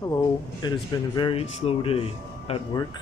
Hello, it has been a very slow day at work.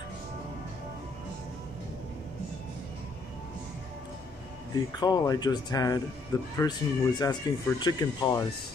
The call I just had, the person was asking for chicken paws.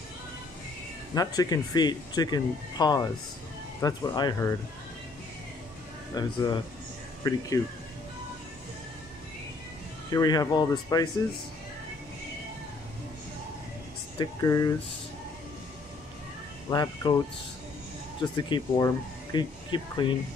Not chicken feet, chicken paws. That's what I heard. That was uh, pretty cute. Here we have all the spices, stickers, lab coats, just to keep warm, keep, keep clean.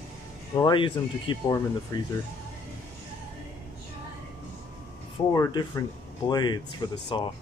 Well, I use them to keep warm in the freezer. Four different blades for the saw.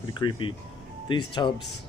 Pretty creepy. These tubs,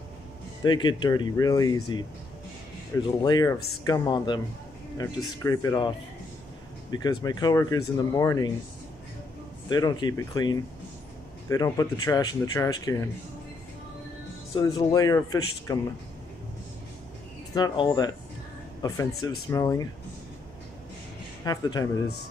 they get dirty real easy. There's a layer of scum on them. I have to scrape it off. Because my coworkers in the morning, they don't keep it clean. They don't put the trash in the trash can. So there's a layer of fish scum it's not all that offensive smelling. Half the time it is.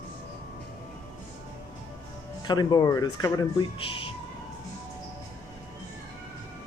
Cutting board is covered in bleach.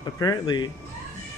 Apparently,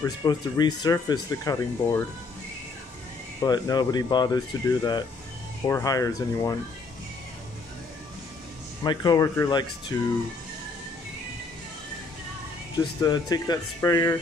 we're supposed to resurface the cutting board, but nobody bothers to do that or hires anyone. My coworker likes to just uh, take that sprayer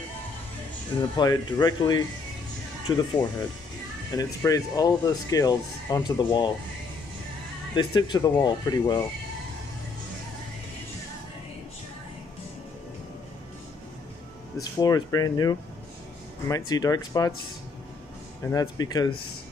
and apply it directly to the forehead, and it sprays all the scales onto the wall. They stick to the wall pretty well. This floor is brand new. You might see dark spots, and that's because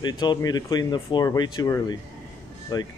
they told me to clean the floor way too early. Like,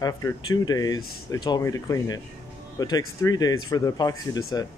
after two days, they told me to clean it. But it takes three days for the epoxy to set.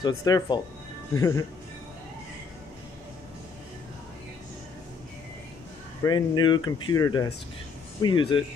So it's their fault. Brand new computer desk. We use it.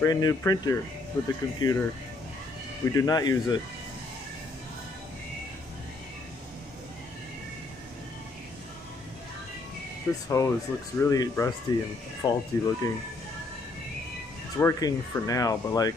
Brand new printer with the computer. We do not use it. This hose looks really rusty and faulty looking. It's working for now, but like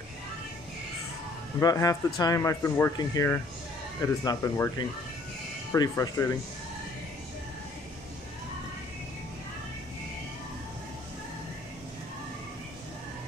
about half the time I've been working here, it has not been working. Pretty frustrating.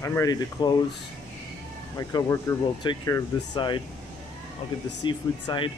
I'm ready to close. My coworker will take care of this side. I'll get the seafood side.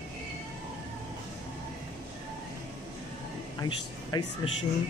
Ice, ice machine.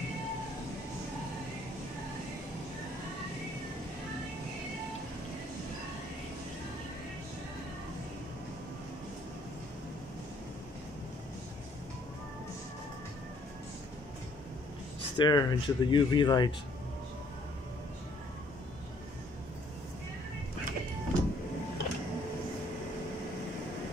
Stare into the UV light.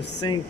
The sink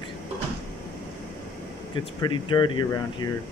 gets pretty dirty around here.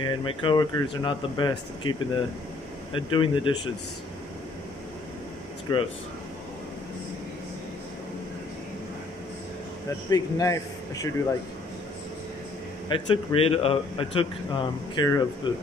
And my coworkers are not the best at keeping the at doing the dishes. It's gross. That big knife, I should do like I took rid of I took um, care of the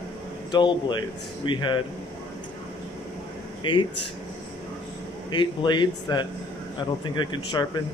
dull blades. We had eight eight blades that I don't think I could sharpen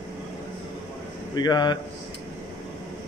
we got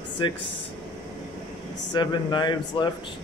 six, seven knives left.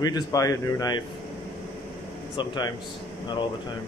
We just buy a new knife. Sometimes, not all the time.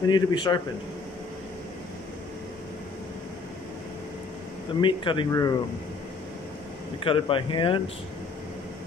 They need to be sharpened. The meat cutting room. We cut it by hand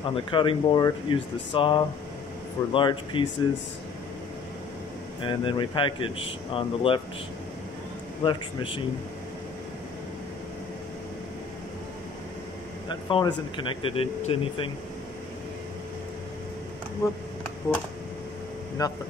on the cutting board, use the saw for large pieces, and then we package on the left left machine. That phone isn't connected to anything. Whoop, whoop, nothing.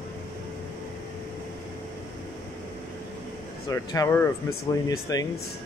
It's our tower of miscellaneous things.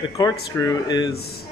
The corkscrew is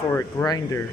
for a grinder,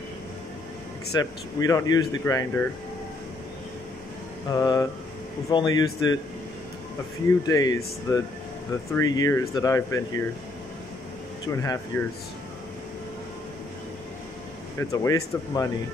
except we don't use the grinder. Uh, we've only used it a few days, the, the three years that I've been here. Two and a half years. It's a waste of money.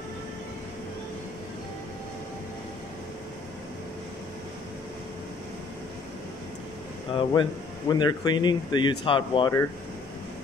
Uh, when when they're cleaning, they use hot water,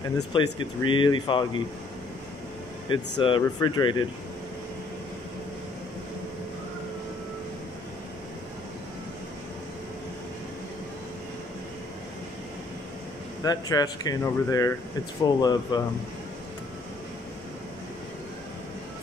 and this place gets really foggy. It's uh, refrigerated. That trash can over there, it's full of um,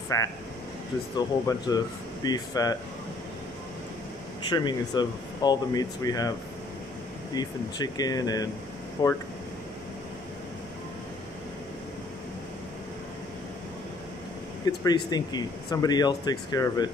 fat. Just a whole bunch of beef fat. Trimmings of all the meats we have beef and chicken and pork. It's pretty stinky. Somebody else takes care of it.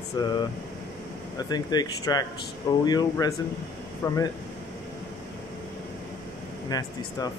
It's uh, I think they extract oleo resin from it. Nasty stuff.